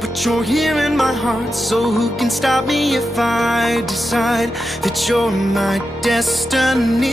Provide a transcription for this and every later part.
But you're here in my heart, so who can stop me if I decide that you're my destiny?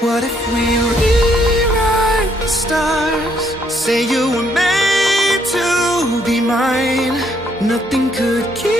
What if we rewrite the stars? Say you were made to be mine. Nothing could keep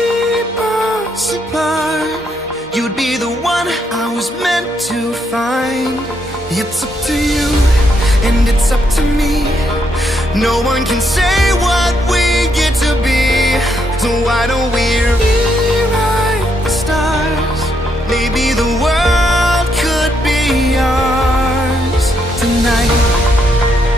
No one can say what we get to be. So why don't we rewrite the stars? Maybe the world could be ours tonight.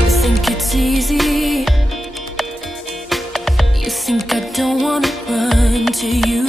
You think it's easy. You think I don't wanna run to you.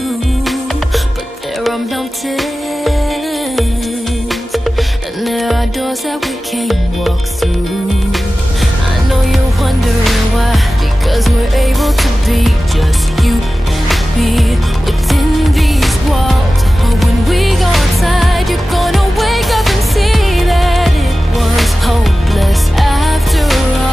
But there are mountains, that we can't walk through.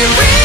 Do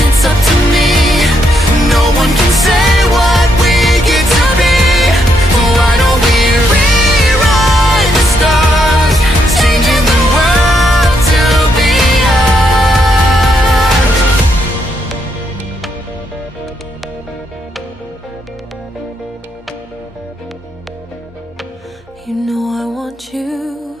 You know I want you.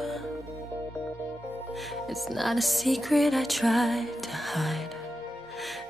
It's not a secret I tried to hide,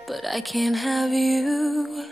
but I can't have you.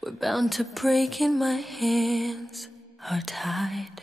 We're bound to break, and my hands are tied.